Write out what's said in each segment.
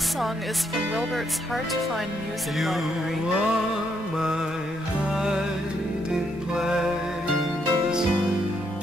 song is from Wilbert's Hard to Find Music You Library. are my hiding place.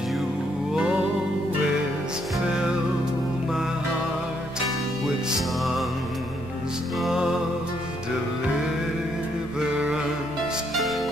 You always fill my heart with songs of deliverance.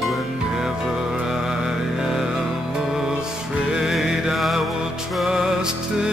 Whenever I am afraid, I will trust in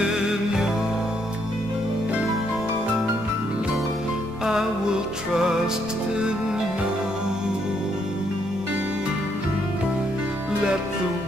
I will trust in you. Let the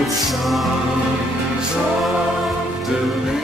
with songs of deliverance.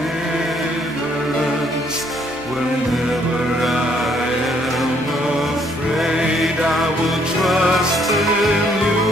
Whenever I am afraid, I will trust in you.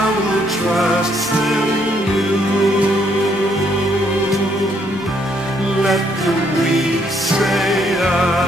I will trust in you. Let the weak say I